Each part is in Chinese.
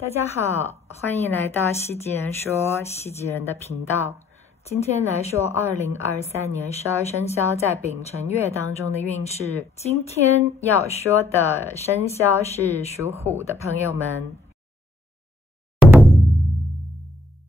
大家好，欢迎来到西吉人说西吉人的频道。今天来说二零二三年十二生肖在丙辰月当中的运势。今天要说的生肖是属虎的朋友们。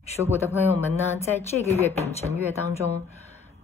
属虎的朋友们呢，在这个月丙辰月当中，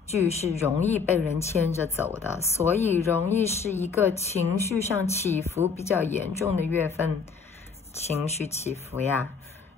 巨是容易被人牵着走的，所以容易是一个情绪上起伏比较严重的月份。情绪起伏呀，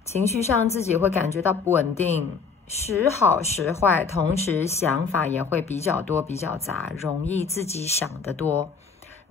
情绪上自己会感觉到不稳定，时好时坏，同时想法也会比较多、比较杂，容易自己想得多，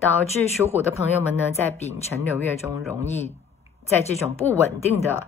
导致属虎的朋友们呢，在丙辰流月中容易在这种不稳定的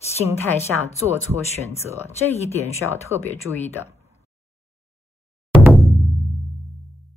心态下做错选择，这一点是要特别注意的。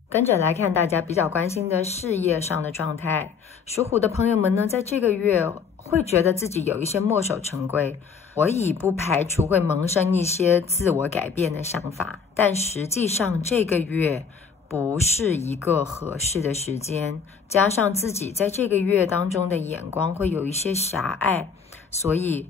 跟着来看大家比较关心的事业上的状态，属虎的朋友们呢，在这个月会觉得自己有一些墨守成规，我已不排除会萌生一些自我改变的想法，但实际上这个月不是一个合适的时间，加上自己在这个月当中的眼光会有一些狭隘，所以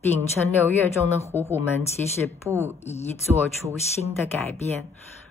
丙辰流月中的虎虎们其实不宜做出新的改变，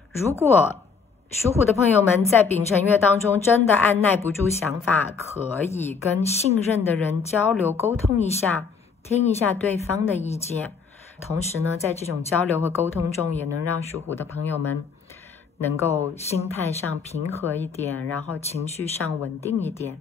如果。属虎的朋友们，在丙辰月当中，真的按耐不住想法，可以跟信任的人交流沟通一下，听一下对方的意见。同时呢，在这种交流和沟通中，也能让属虎的朋友们能够心态上平和一点，然后情绪上稳定一点。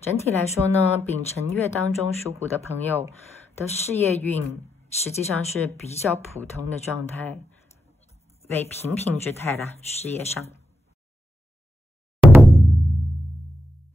整体来说呢，丙辰月当中，属虎的朋友的事业运实际上是比较普通的状态。为平平之态了，事业上。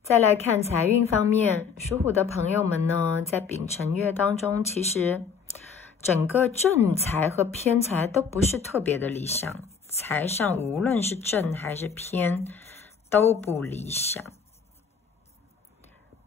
再来看财运方面，属虎的朋友们呢，在丙辰月当中，其实整个正财和偏财都不是特别的理想，财上无论是正还是偏都不理想，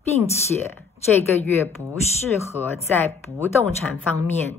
并且这个月不适合在不动产方面。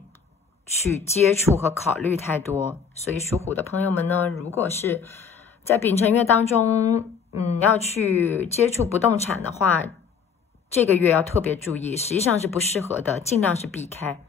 去接触和考虑太多，所以属虎的朋友们呢，如果是在丙辰月当中，嗯，要去接触不动产的话，这个月要特别注意，实际上是不适合的，尽量是避开。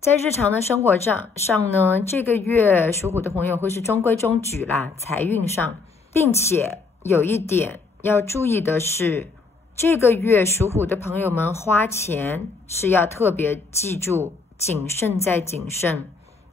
在日常的生活上上呢，这个月属虎的朋友会是中规中矩啦，财运上，并且有一点要注意的是，这个月属虎的朋友们花钱是要特别记住。谨慎再谨慎，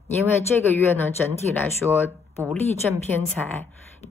因为这个月呢，整体来说不利正偏财。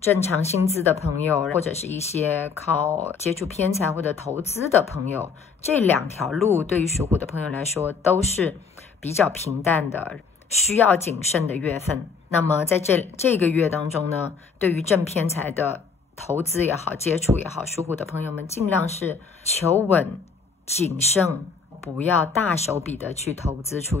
正常薪资的朋友，或者是一些靠接触偏财或者投资的朋友，这两条路对于属虎的朋友来说都是比较平淡的，需要谨慎的月份。那么在这这个月当中呢，对于正偏财的投资也好，接触也好，属虎的朋友们尽量是求稳、谨慎。不要大手笔的去投资出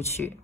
去。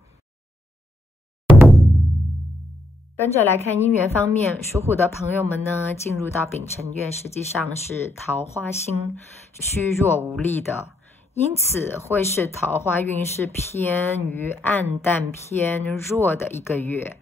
跟着来看姻缘方面，属虎的朋友们呢，进入到丙辰月，实际上是桃花星虚弱无力的，因此会是桃花运势偏于暗淡偏弱的一个月。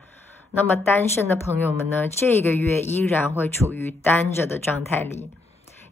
那么单身的朋友们呢，这个月依然会处于单着的状态里。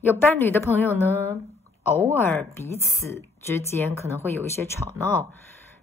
有伴侣的朋友呢？偶尔彼此之间可能会有一些吵闹，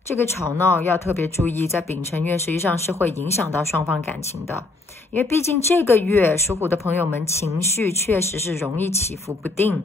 这个吵闹要特别注意，在丙辰月实际上是会影响到双方感情的，因为毕竟这个月属虎的朋友们情绪确实是容易起伏不定。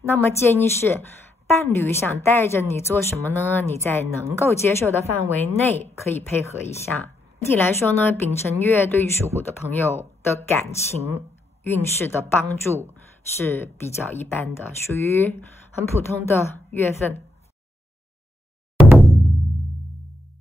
那么建议是，伴侣想带着你做什么呢？你在能够接受的范围内可以配合一下。整体来说呢，丙辰月对于属虎的朋友的感情运势的帮助是比较一般的，属于。很普通的月份，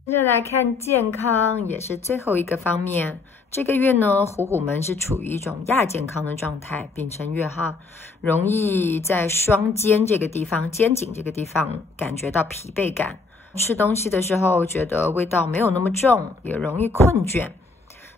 接着来看健康，也是最后一个方面。这个月呢，虎虎们是处于一种亚健康的状态，丙辰月哈，容易在双肩这个地方、肩颈这个地方感觉到疲惫感。吃东西的时候觉得味道没有那么重，也容易困倦。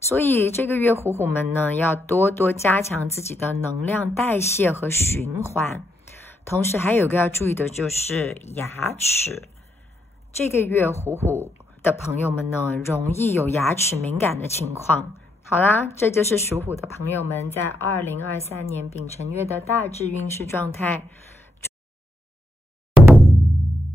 所以这个月虎虎们呢，要多多加强自己的能量代谢和循环。同时还有一个要注意的就是牙齿，这个月虎虎的朋友们呢，容易有牙齿敏感的情况。好啦，这就是属虎的朋友们在二零二三年丙辰月的大致运势状态。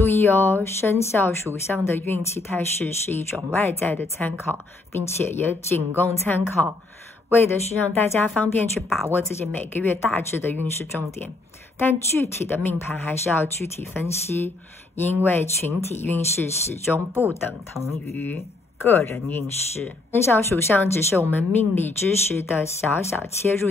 注意哦，生肖属相的运气态势是一种外在的参考，并且也仅供参考，为的是让大家方便去把握自己每个月大致的运势重点。但具体的命盘还是要具体分析，因为群体运势始终不等同于个人运势。生肖属相只是我们命理知识的小小切入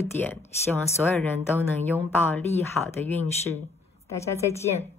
点，希望所有人都能拥抱利好的运势。大家再见。